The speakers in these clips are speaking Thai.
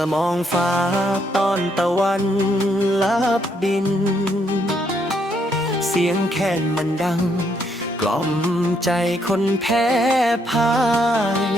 อมองฟ้าตอนตะวันลับดิน เสียงแค่นมันดัง กล่อมใจคนแพ้พาย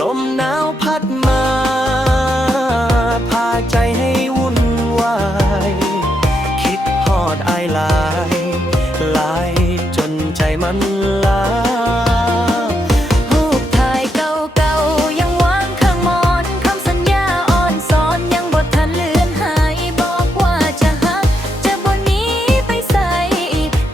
ลมหนาวพัดมา พาใจให้วุ่นวาย คิดหอดไอลาย ลายจนใจมันล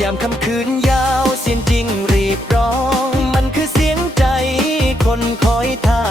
ยามคำคืนยาวเสียงจริงรีบร้อง มันคือเสียงใจคนคอยท่า